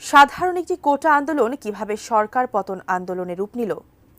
সাধারণ একটি কোটা আন্দোলন কীভাবে সরকার পতন আন্দোলনে রূপ নিল,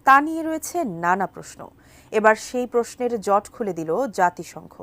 তা নিয়ে রয়েছে নানা প্রশ্ন। এবার সেই প্রশ্নের জট খুলে দিল জাতিসংঘ।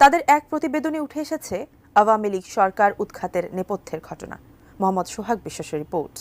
তাদের এক প্রতিবেদনে উঠে এসেছে, আওয়ামী লীগ সরকার উৎখাতের নেপথ্যের ঘটনা। মোহাম্মদ সোহাগ বিশ্বাসের রিপোর্ট।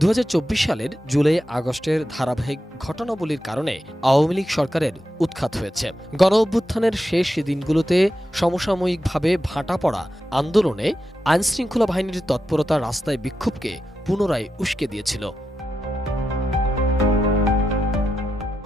দু হাজার চব্বিশ সালের জুলাই আগস্টের ধারাবাহিক ঘটনাবলীর কারণে আওয়ামী লীগ সরকারের উৎখাত হয়েছে। গণ অভ্যুত্থানের শেষ দিনগুলোতে সমসাময়িকভাবে ভাটা পড়া আন্দোলনে আইনশৃঙ্খলা বাহিনীর তৎপরতা রাস্তায় বিক্ষোভকে পুনরায় উস্কে দিয়েছিল।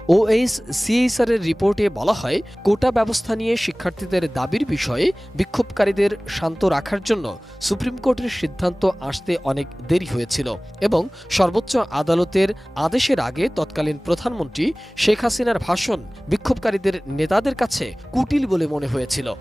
ওএইচ সিএইচআরের রিপোর্টে বলা হয়, কোটা ব্যবস্থা নিয়ে শিক্ষার্থীদের দাবির বিষয়ে বিক্ষোভকারীদের শান্ত রাখার জন্য সুপ্রিম কোর্টের সিদ্ধান্ত আসতে অনেক দেরি হয়েছিল এবং সর্বোচ্চ আদালতের আদেশের আগে তৎকালীন প্রধানমন্ত্রী শেখ হাসিনার ভাষণ বিক্ষোভকারীদের নেতাদের কাছে কুটিল বলে মনে হয়েছিল।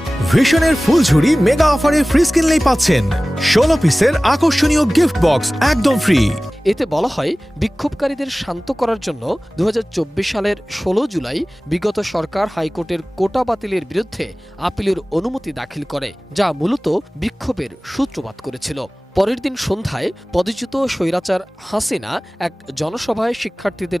ভিশনের ফুলঝুরি মেগা অফারে ফ্রি কিনলেই পাচ্ছেন। ষোলো পিসের আকর্ষণীয় গিফট বক্স একদম ফ্রি। এতে বলা হয়, বিক্ষোভকারীদের শান্ত করার জন্য দু হাজার চব্বিশ সালের ষোলো জুলাই বিগত সরকার হাইকোর্টের কোটা বাতিলের বিরুদ্ধে আপিলের অনুমতি দাখিল করে, যা মূলত বিক্ষোভের সূত্রপাত করেছিল। পরের দিন সন্ধ্যায় পদচ্যুত স্বৈরাচার হাসিনা এক জনসভায় শিক্ষার্থীদের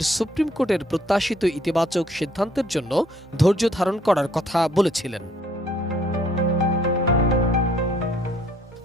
সুপ্রিম কোর্টের প্রত্যাশিত ইতিবাচক সিদ্ধান্তের জন্য ধৈর্য ধারণ করার কথা বলেছিলেন।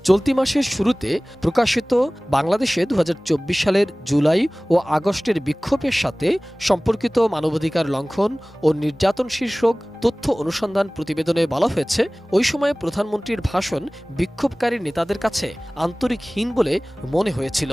চলতি মাসের শুরুতে প্রকাশিত বাংলাদেশে দু হাজার চব্বিশ সালের জুলাই ও আগস্টের বিক্ষোভের সাথে সম্পর্কিত মানবাধিকার লঙ্ঘন ও নির্যাতন শীর্ষক তথ্য অনুসন্ধান প্রতিবেদনে বলা হয়েছে, ওই সময়ে প্রধানমন্ত্রীর ভাষণ বিক্ষোভকারী নেতাদের কাছে আন্তরিকহীন বলে মনে হয়েছিল।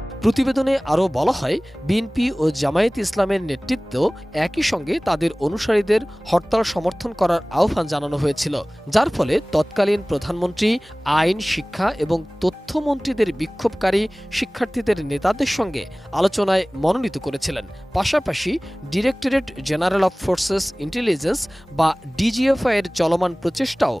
প্রতিবেদনে আরও বলা হয়, বিএনপি ও জামায়াত ইসলামের নেতৃত্ব একই সঙ্গে তাদের অনুসারীদের হরতাল সমর্থন করার আহ্বান জানানো হয়েছিল। যার ফলে তৎকালীন প্রধানমন্ত্রী, আইন, শিক্ষা এবং তথ্যমন্ত্রীদের বিক্ষোভকারী শিক্ষার্থীদের নেতাদের সঙ্গে আলোচনায় মনোনীত করেছিলেন। পাশাপাশি directorate general of forces intelligence বা ডিজিএফআই এর চলমান প্রচেষ্টাও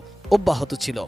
অব্যাহত ছিল।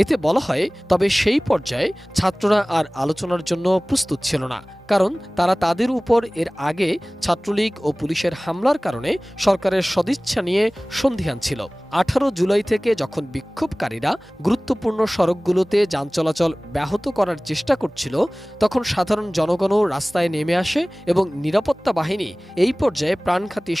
এতে বলা হয়, তবে সেই পর্যায়ে ছাত্ররা আর আলোচনার জন্য প্রস্তুত ছিল না, কারণ তারা তাদের উপর এর আগে ছাত্রলীগ ও পুলিশের হামলার কারণে সরকারের সদিচ্ছা নিয়ে সন্ধিহান ছিল। আঠারো জুলাই থেকে যখন বিক্ষোভকারীরা গুরুত্বপূর্ণ সড়কগুলোতে যান চলাচল ব্যাহত করার চেষ্টা করছিল, তখন সাধারণ জনগণও রাস্তায় নেমে আসে এবং নিরাপত্তা বাহিনী এই পর্যায়ে প্রাণঘাতী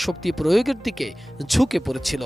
শক্তি প্রয়োগের দিকে ঝুঁকে পড়েছিল।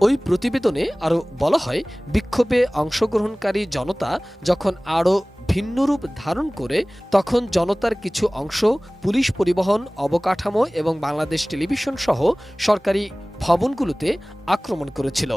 ওই প্রতিবেদনে আরও বলা হয়, বিক্ষোভে অংশগ্রহণকারী জনতা যখন আরও ভিন্নরূপ ধারণ করে, তখন জনতার কিছু অংশ পুলিশ পরিবহন, অবকাঠামো এবং বাংলাদেশ টেলিভিশন সহ সরকারি ভবনগুলোতে আক্রমণ করেছিল।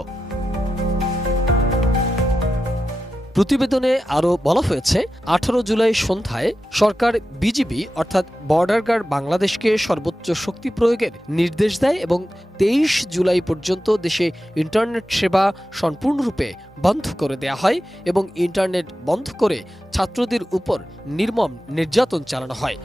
প্রতিবেদনে আরও বলা হয়েছে, আঠারো জুলাই সন্ধ্যায় সরকার বিজিবি অর্থাৎ বর্ডার গার্ড বাংলাদেশকে সর্বোচ্চ শক্তি প্রয়োগের নির্দেশ দেয় এবং তেইশ জুলাই পর্যন্ত দেশে ইন্টারনেট সেবা সম্পূর্ণরূপে বন্ধ করে দেয়া হয় এবং ইন্টারনেট বন্ধ করে ছাত্রদের উপর নির্মম নির্যাতন চালানো হয়।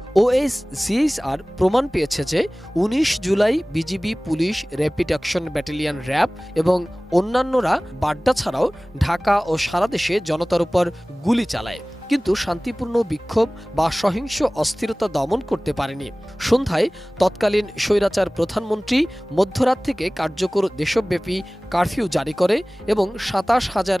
ওএস সিএসআর প্রমাণ পেয়েছে যে উনিশ July BGB police rapid action battalion RAB এবং অন্যান্যরা বাড্ডা ছাড়াও ঢাকা ও সারা দেশে জনতার উপর গুলি চালায়। কিন্তু শান্তিপূর্ণ বিক্ষোভ বা সহিংস অস্থিরতা দমন করতে পারেনি। সন্ধ্যায় তৎকালীন স্বৈরাচার প্রধানমন্ত্রী মধ্যরাত থেকে কার্যকর দেশব্যাপী কারফিউ জারি করে এবং সাতাশ হাজার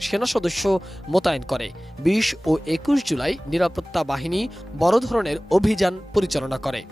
সেনা সদস্য মোতায়েন করে। বিশ ও একুশ জুলাই নিরাপত্তা বাহিনী বড় ধরনের অভিযান পরিচালনা করে।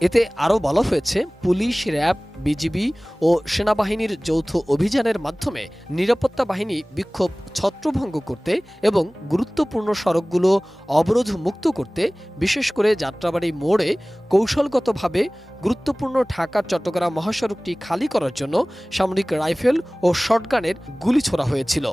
এতে আরও বলা হয়েছে, পুলিশ, র্যাব, বিজিবি ও সেনাবাহিনীর যৌথ অভিযানের মাধ্যমে নিরাপত্তা বাহিনী বিক্ষোভ ছত্রভঙ্গ করতে এবং গুরুত্বপূর্ণ সড়কগুলো অবরোধ মুক্ত করতে, বিশেষ করে যাত্রাবাড়ি মোড়ে কৌশলগতভাবে গুরুত্বপূর্ণ ঢাকা, চট্টগ্রাম মহাসড়কটি খালি করার জন্য সামরিক রাইফেল ও শটগানের গুলি ছোড়া হয়েছিল।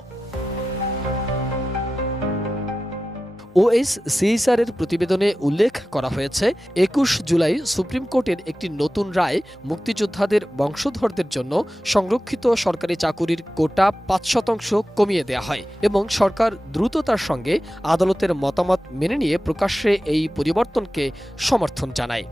ওএস সিএসআর এর প্রতিবেদনে উল্লেখ করা হয়েছে, একুশ জুলাই সুপ্রিম কোর্টের একটি নতুন রায় মুক্তিযোদ্ধাদের বংশধরদের জন্য সংরক্ষিত সরকারি চাকুরির কোটা পাঁচ শতাংশ কমিয়ে দেয়া হয় এবং সরকার দ্রুততার সঙ্গে আদালতের মতামত মেনে নিয়ে প্রকাশ্যে এই পরিবর্তনকে সমর্থন জানায়।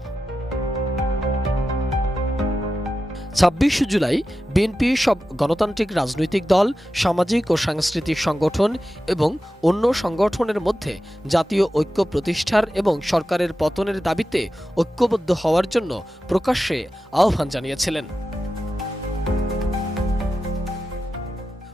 ছাব্বিশ জুলাই বিএনপি সব গণতান্ত্রিক রাজনৈতিক দল, সামাজিক ও সাংস্কৃতিক সংগঠন এবং অন্য সংগঠনের মধ্যে জাতীয় ঐক্য প্রতিষ্ঠার এবং সরকারের পতনের দাবিতে ঐক্যবদ্ধ হওয়ার জন্য প্রকাশ্যে আহ্বান জানিয়েছিলেন।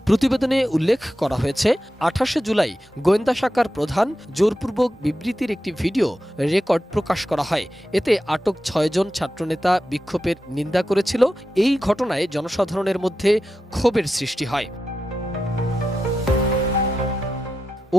প্রতিবেদনে উল্লেখ করা হয়েছে, আঠাশে জুলাই গোয়েন্দা শাখার প্রধান জোরপূর্বক বিবৃতির একটি ভিডিও রেকর্ড প্রকাশ করা হয়। এতে আটক ছয়জন ছাত্রনেতা বিক্ষোভের নিন্দা করেছিল। এই ঘটনায় জনসাধারণের মধ্যে ক্ষোভের সৃষ্টি হয়।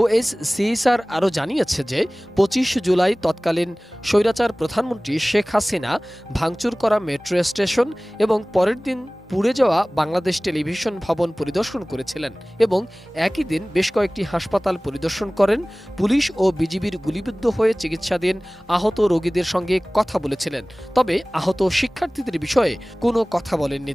ওএসসিএসআর আরও জানিয়েছে যে, পঁচিশ জুলাই তৎকালীন স্বৈরাচার প্রধানমন্ত্রী শেখ হাসিনা ভাঙচুর করা মেট্রো স্টেশন এবং পরের দিন পুড়ে যাওয়া বাংলাদেশ টেলিভিশন ভবন পরিদর্শন করেছিলেন এবং একই দিন বেশ কয়েকটি হাসপাতাল পরিদর্শন করেন, পুলিশ ও বিজিবির গুলিবিদ্ধ হয়ে চিকিৎসাধীন আহত রোগীদের সঙ্গে কথা বলেছিলেন। তবে আহত শিক্ষার্থীদের বিষয়ে কোনো কথা বলেননি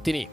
তিনি।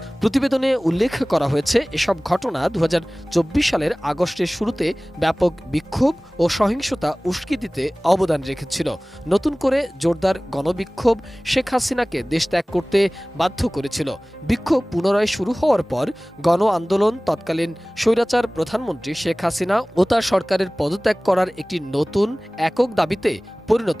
প্রতিবেদনে উল্লেখ করা হয়েছে, এসব ঘটনা দু হাজার চব্বিশ সালের আগস্টের শুরুতে ব্যাপক বিক্ষোভ ও সহিংসতা উস্কি দিতে অবদান রেখেছিল। নতুন করে জোরদার গণবিক্ষোভ শেখ হাসিনাকে দেশ ত্যাগ করতে বাধ্য করেছিল। বিক্ষোভ পুনরায় শুরু হওয়ার পর গণ আন্দোলন, তৎকালীন স্বৈরাচার প্রধানমন্ত্রী শেখ হাসিনা ও তার সরকারের পদত্যাগ করার একটি নতুন একক দাবিতে পরিণত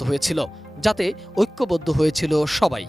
হয়েছিল, যাতে ঐক্যবদ্ধ হয়েছিল সবাই।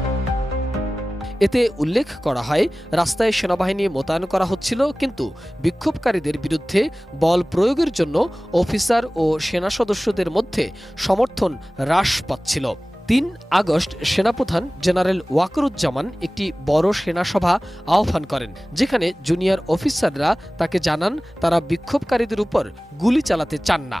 এতে উল্লেখ করা হয়, রাস্তায় সেনাবাহিনী মোতায়েন করা হচ্ছিল, কিন্তু বিক্ষোভকারীদের বিরুদ্ধে বল প্রয়োগের জন্য অফিসার ও সেনা সদস্যদের মধ্যে সমর্থন হ্রাস পাচ্ছিল। তিন আগস্ট সেনাপ্রধান জেনারেল ওয়াকরুজ্জামান একটি বড় সেনাসভা আহ্বান করেন, যেখানে জুনিয়র অফিসাররা তাকে জানান তারা বিক্ষোভকারীদের উপর গুলি চালাতে চান না।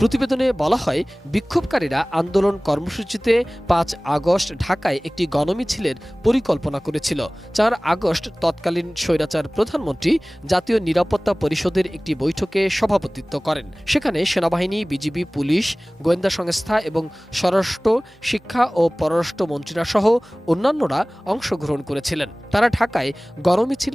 প্রতিবেদনে বলা হয়, বিক্ষোভকারীরা আন্দোলন কর্মসূচিতে পাঁচ আগস্ট ঢাকায় একটি গণমিছিলের পরিকল্পনা করেছিল। চার আগস্ট তৎকালীন স্বৈরাচার প্রধানমন্ত্রী জাতীয় নিরাপত্তা পরিষদের একটি বৈঠকে সভাপতিত্ব করেন। সেখানে সেনাবাহিনী, বিজিবি, পুলিশ, গোয়েন্দা সংস্থা এবং স্বরাষ্ট্র, শিক্ষা ও পররাষ্ট্র মন্ত্রীরা সহ অন্যান্যরা অংশগ্রহণ করেছিলেন। তারা ঢাকায় গণমিছিল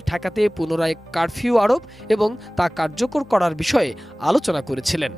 ঠেকাতে পুনরায় কারফিউ আরোপ এবং তা কার্যকর করার বিষয়ে আলোচনা করেছিলেন।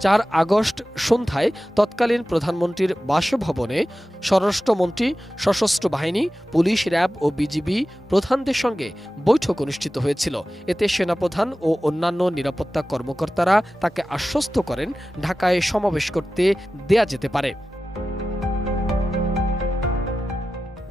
চার আগস্ট সন্ধ্যায় তৎকালীন প্রধানমন্ত্রীর বাসভবনে স্বরাষ্ট্রমন্ত্রী, সশস্ত্র বাহিনী, পুলিশ, র্যাব ও বিজিবি প্রধানদের সঙ্গে বৈঠক অনুষ্ঠিত হয়েছিল। এতে সেনাপ্রধান ও অন্যান্য নিরাপত্তা কর্মকর্তারা তাকে আশ্বস্ত করেন, ঢাকায় সমাবেশ করতে দেয়া যেতে পারে।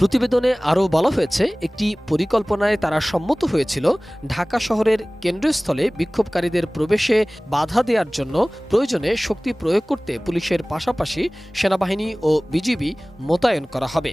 প্রতিবেদনে আরও বলা হয়েছে, একটি পরিকল্পনায় তারা সম্মত হয়েছিল ঢাকা শহরের কেন্দ্রস্থলে বিক্ষোভকারীদের প্রবেশে বাধা দেওয়ার জন্য প্রয়োজনে শক্তি প্রয়োগ করতে পুলিশের পাশাপাশি সেনাবাহিনী ও বিজিবি মোতায়েন করা হবে।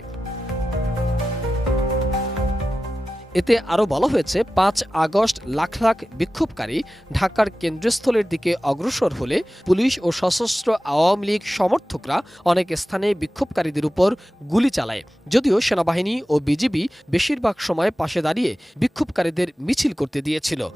এতে আরও বলা হয়েছে, পাঁচ আগস্ট লাখ লাখ বিক্ষোভকারী ঢাকার কেন্দ্রস্থলের দিকে অগ্রসর হলে পুলিশ ও সশস্ত্র আওয়ামী লীগ সমর্থকরা অনেক স্থানে বিক্ষোভকারীদের উপর গুলি চালায়। যদিও সেনাবাহিনী ও বিজিবি বেশিরভাগ সময় পাশে দাঁড়িয়ে বিক্ষোভকারীদের মিছিল করতে দিয়েছিল।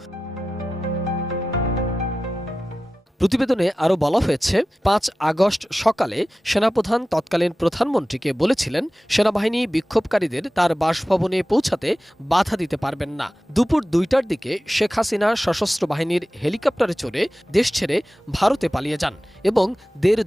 প্রতিবেদনে আরও বলা হয়েছে, পাঁচ আগস্ট সকালে সেনাপ্রধান তৎকালীন প্রধানমন্ত্রীকে বলেছিলেন, সেনাবাহিনী বিক্ষোভকারীদের তার বাসভবনে পৌঁছাতে বাধা দিতে পারবেন না। দুপুর দুইটার দিকে শেখ হাসিনা সশস্ত্র বাহিনীর হেলিকপ্টারে চড়ে দেশ ছেড়ে ভারতে পালিয়ে যান এবং দেড়